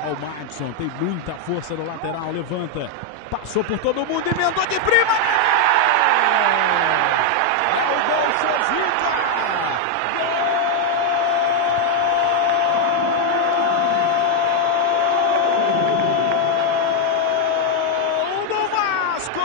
Olha o Madison, tem muita força no lateral, levanta. Passou por todo mundo, emendou de prima. É o gol, Vasco!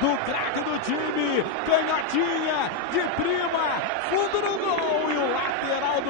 Do craque do time, canhotinha, de prima, fundo no gol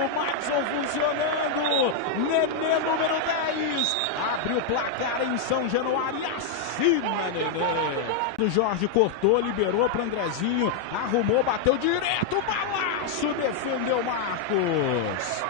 Madison funcionando. Nenê número 10, abre o placar em São Januário e assina Nenê. O Jorge cortou, liberou para Andrezinho, arrumou, bateu direto, balaço, defendeu Marcos.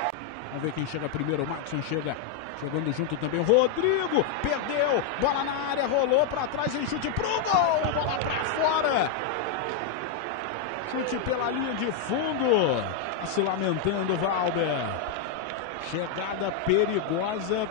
Vamos ver quem chega primeiro. O Maxson chega chegando junto também. O Rodrigo perdeu. Bola na área, rolou para trás em chute pro gol. Bola para fora. Chute pela linha de fundo. Se lamentando, Valber. Chegada perigosa.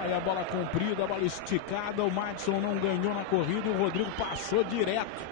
Aí a bola comprida, a bola esticada. O Madison não ganhou na corrida. O Rodrigo passou direto.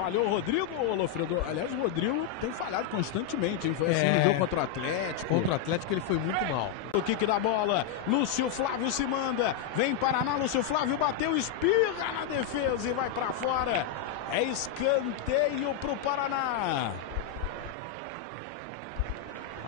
Falhou o Rodrigo Lofredo? Aliás, o Rodrigo tem falhado constantemente. Hein? Foi assim É. no jogo contra o Atlético. Contra o Atlético ele foi muito mal. O kick da bola. Lúcio Flávio se manda. Vem Paraná. Lúcio Flávio bateu, espirra na defesa e vai pra fora. É escanteio pro Paraná.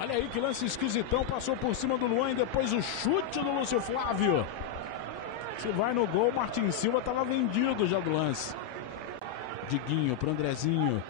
Olha aí que lance esquisitão. Passou por cima do Luan e depois o chute do Lúcio Flávio. Se vai no gol, Martin Silva estava vendido já do lance. Diguinho pro Andrezinho.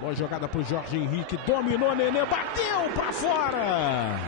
Boa jogada pro Jorge Henrique. Dominou, Nenê. Bateu pra fora.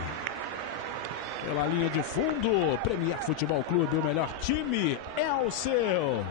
Pela linha de fundo. Premier Futebol Clube, o melhor time é o seu.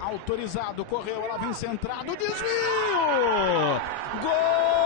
Autorizado, correu, ela vem centrado, desvio! Gol!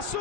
Passo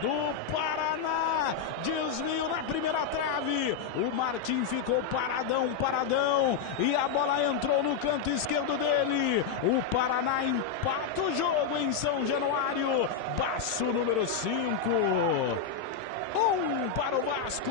do Paraná, desvio na primeira trave. O Martim ficou paradão, paradão, e a bola entrou no canto esquerdo dele. O Paraná empata o jogo em São Januário. Passo número 5. Um para o Vasco.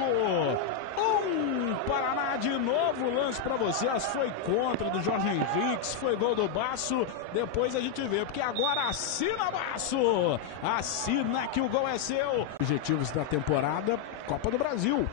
Um Paraná de novo lance para você. As foi contra do Jorge Henrique, foi gol do Baço. Depois a gente vê, porque agora assina Baço. Assina que o gol é seu. Objetivos da temporada: Copa do Brasil.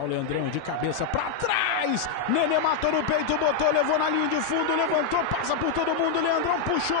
O Leandrão de cabeça para trás. Nenê matou no peito, botou, levou na linha de fundo, levantou, passa por todo mundo. Leandrão puxou.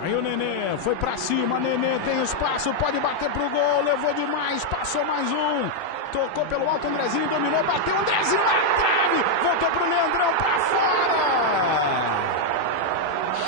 Aí o Nenê foi pra cima, Nenê tem espaço, pode bater pro gol, levou demais, passou mais um. Tocou pelo alto, Andrezinho dominou, bateu, Andrezinho na trave, voltou pro Leandrão pra fora.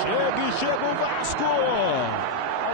Chega e chega o Vasco.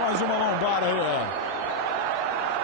Mais uma lombada aí.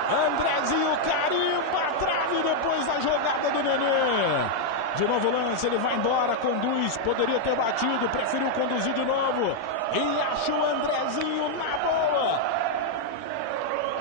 Andrezinho carimba a trave depois da jogada do Nenê. De novo lance, ele vai embora, conduz, poderia ter batido, preferiu conduzir de novo. E acha o Andrezinho na boa.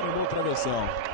Pegou o travessão.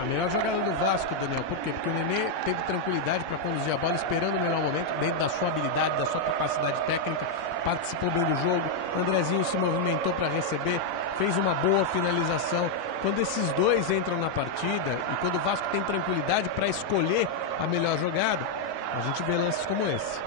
A melhor jogada do Vasco, Daniel. Por quê? Porque o Nenê teve tranquilidade para conduzir a bola, esperando o melhor momento, dentro da sua habilidade, da sua capacidade técnica, participou bem do jogo. Andrezinho se movimentou para receber, fez uma boa finalização. Quando esses dois entram na partida e quando o Vasco tem tranquilidade para escolher a melhor jogada, a gente vê lances como esse.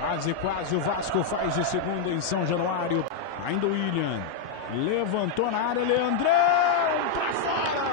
Quase, quase o Vasco faz de segunda em São Januário. Ainda o William. Levantou na área, Leandrão pra fora.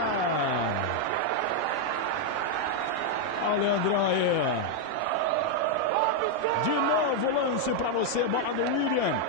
Olha o Leandrão aí. De novo lance pra você, bola do William.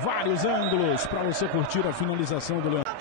Vários ângulos para você curtir a finalização do Leandro.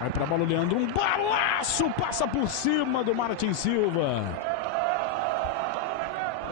Vai pra bola o Leandro, um balaço, passa por cima do Martin Silva.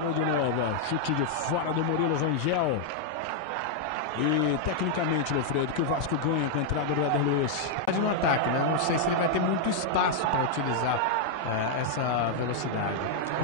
Olha de novo, chute de fora do Murilo Rangel. E tecnicamente, Lofredo, que o Vasco ganha com a entrada do Éder Luiz. No ataque, né? Não sei se ele vai ter muito espaço para utilizar eh, essa velocidade.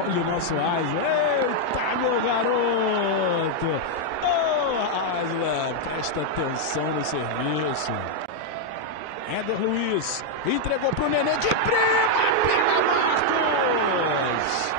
Olha o nosso Asla. Eita, meu garoto! Ô, Asla, presta atenção no serviço. Éder Luiz entregou pro Nenê de prima, pega Marcos!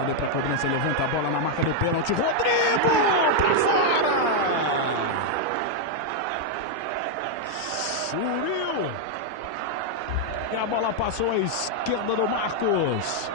Olha pra cobrança, levanta a bola na marca do pênalti. Rodrigo, pra fora! Subiu. E a bola passou à esquerda do Marcos.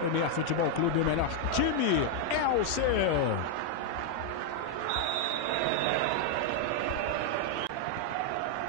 Premier Futebol Clube, o melhor time é o seu.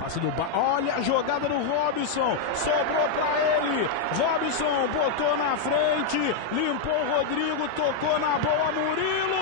Passe do ba... Olha a jogada do Robson. Sobrou para ele. Robson botou na frente. Limpou o Rodrigo. Tocou na bola. Murilo.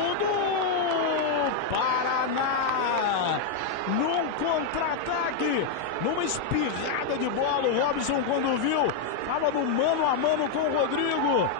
Gol do Paraná. Num contra-ataque. Numa espirrada de bola. O Robson, quando viu, estava no mano a mano com o Rodrigo.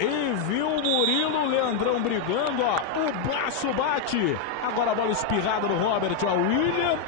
E viu o Murilo, o Leandrão brigando, ó. O braço bate. Agora a bola espirrada do Robert, ó. William,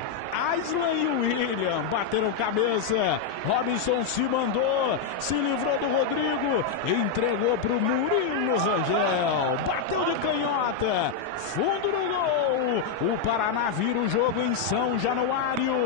Aislan e o William bateram cabeça. Robinson se mandou, se livrou do Rodrigo, entregou para o Murilo Rangel. Bateu de canhota, fundo no gol. O Paraná vira o jogo em São Januário.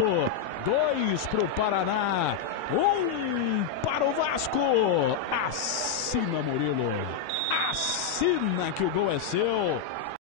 Dois para o Paraná, um para o Vasco. Assina Murilo, assina que o gol é seu.